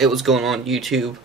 it was going on YouTube.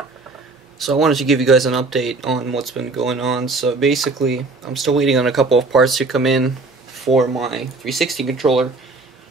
So I wanted to give you guys an update on what's been going on. So basically, I'm still waiting on a couple of parts to come in for my 360 controller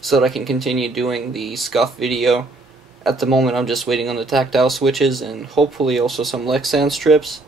so that I can continue doing the scuff video. At the moment, I'm just waiting on the tactile switches and hopefully also some Lexan strips.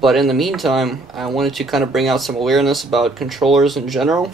But in the meantime, I wanted to kind of bring out some awareness about controllers in general.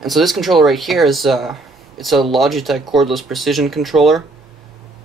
And so this controller right here is uh, it's a Logitech cordless precision controller.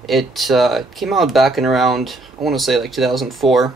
It uh, came out back in around I want to say like 2004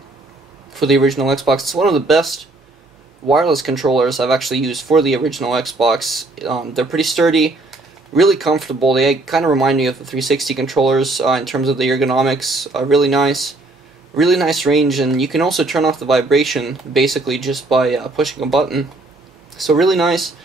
for the original Xbox. It's one of the best wireless controllers I've actually used for the original Xbox. Um, they're pretty sturdy, really comfortable. They kind of remind me of the 360 controllers uh, in terms of the ergonomics. Uh, really nice, really nice range, and you can also turn off the vibration basically just by uh, pushing a button. So really nice,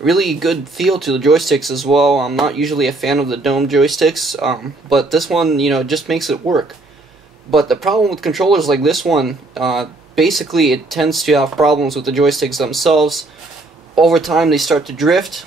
really good feel to the joysticks as well. I'm not usually a fan of the dome joysticks, um, but this one, you know, just makes it work. But the problem with controllers like this one, uh, basically it tends to have problems with the joysticks themselves. Over time they start to drift.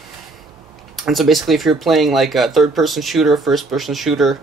And so basically if you're playing like a third person shooter, first person shooter,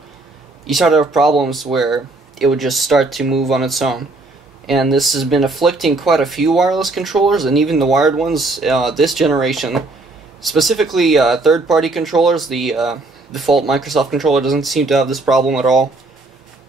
you start to have problems where it would just start to move on its own. And this has been afflicting quite a few wireless controllers, and even the wired ones uh, this generation. Specifically, uh, third party controllers, the uh, default Microsoft controller doesn't seem to have this problem at all.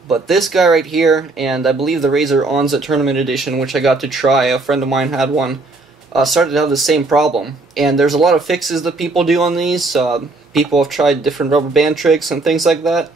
But this guy right here, and I believe the Razer Onza Tournament Edition, which I got to try, a friend of mine had one, uh, started to have the same problem. And there's a lot of fixes that people do on these. Uh, people have tried different rubber band tricks and things like that.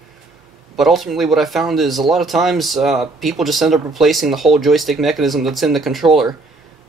But ultimately what I found is a lot of times uh, people just end up replacing the whole joystick mechanism that's in the controller.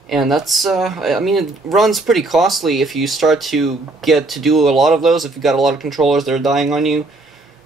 And that's, uh, I mean, it runs pretty costly if you start to get to do a lot of those, if you've got a lot of controllers that are dying on you.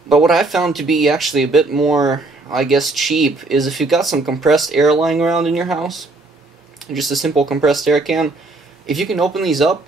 But what I found to be actually a bit more, I guess, cheap is if you've got some compressed air lying around in your house, just a simple compressed air can, if you can open these up,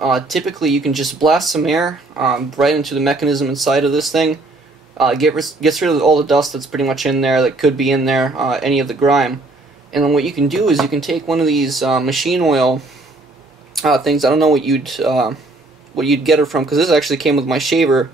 uh, typically you can just blast some air um, right into the mechanism inside of this thing, uh, get gets rid of all the dust that's pretty much in there that could be in there, uh, any of the grime. And then what you can do is you can take one of these uh, machine oil uh, things. I don't know what you'd uh, what you'd get it from because this actually came with my shaver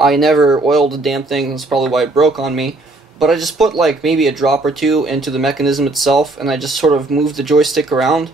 I never oiled the damn thing, that's probably why it broke on me. But I just put like maybe a drop or two into the mechanism itself, and I just sort of moved the joystick around.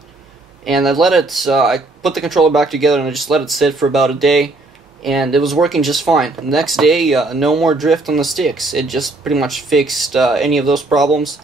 And I let it, uh, I put the controller back together and I just let it sit for about a day, and it was working just fine. The next day, uh, no more drift on the sticks. It just pretty much fixed uh, any of those problems.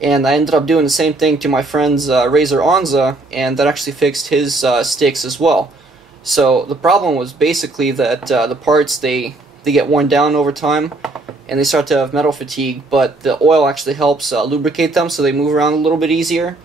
And I ended up doing the same thing to my friend's uh, Razer Onza, and that actually fixed his uh, sticks as well. So the problem was basically that uh, the parts, they they get worn down over time and they start to have metal fatigue, but the oil actually helps uh, lubricate them so they move around a little bit easier,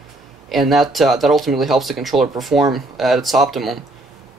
and that uh, that ultimately helps the controller perform at its optimum.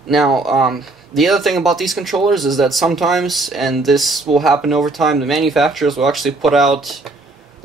Now, um, the other thing about these controllers is that sometimes, and this will happen over time, the manufacturers will actually put out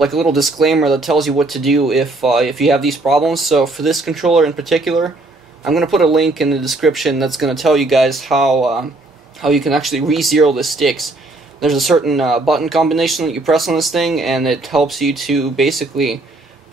like a little disclaimer that tells you what to do if uh, if you have these problems. So for this controller in particular, I'm going to put a link in the description that's going to tell you guys how um, how you can actually re-zero the sticks. There's a certain uh, button combination that you press on this thing, and it helps you to basically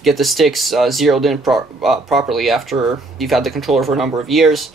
get the sticks uh, zeroed in pro uh, properly after you've had the controller for a number of years.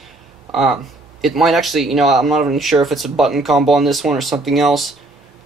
Um, it might actually, you know, I'm not even sure if it's a button combo on this one or something else,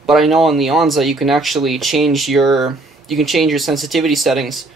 but I know on the Onza you can actually change your you can change your sensitivity settings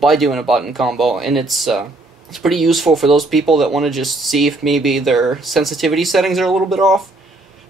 by doing a button combo, and it's uh, it's pretty useful for those people that want to just see if maybe their sensitivity settings are a little bit off.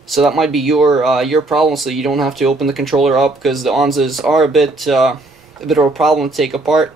So that might be your uh, your problem. So you don't have to open the controller up because the Onzas are a bit uh, a bit of a problem to take apart.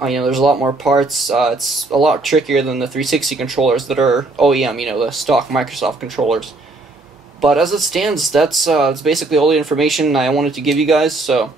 Uh, you know, there's a lot more parts. Uh, it's a lot trickier than the 360 controllers that are OEM. You know, the stock Microsoft controllers. But as it stands, that's uh, that's basically all the information I wanted to give you guys. So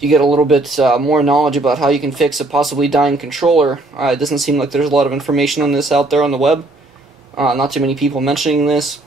you get a little bit uh, more knowledge about how you can fix a possibly dying controller. it doesn't seem like there's a lot of information on this out there on the web. not too many people mentioning this.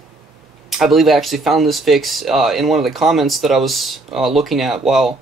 I believe I actually found this fix uh, in one of the comments that I was uh, looking at while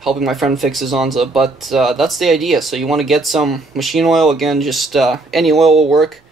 helping my friend fix his Onza, but uh, that's the idea. So you want to get some machine oil, again, just uh, any oil will work,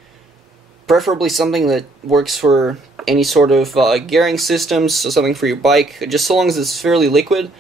preferably something that works for any sort of uh, gearing systems, so something for your bike, just so long as it's fairly liquid.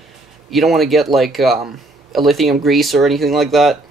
You don't want to get like um, a lithium grease or anything like that.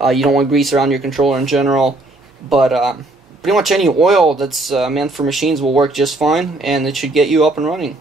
Uh, you don't want grease around your controller in general, but um, pretty much any oil that's uh, meant for machines will work just fine, and it should get you up and running.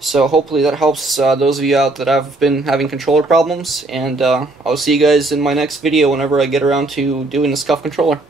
So hopefully that helps uh, those of you out that have been having controller problems, and uh, I'll see you guys in my next video whenever I get around to doing the scuff controller.